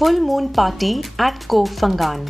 full moon party at Koh Phangan.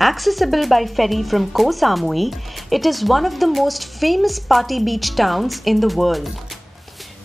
Accessible by ferry from Koh Samui, it is one of the most famous party beach towns in the world.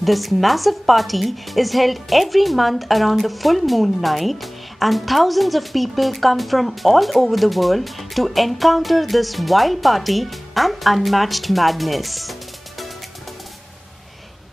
This massive party is held every month around the full moon night and thousands of people come from all over the world to encounter this wild party and unmatched madness.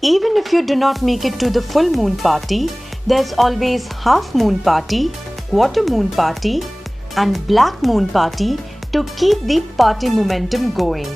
Even if you do not make it to the full moon party, there's always half moon party, quarter moon party, and black moon party to keep the party momentum going.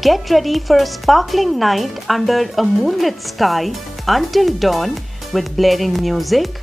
Get ready for a sparkling night under a moonlit sky until dawn with blaring music,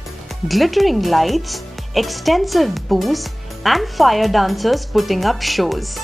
glittering lights, extensive booze, and fire dancers putting up shows.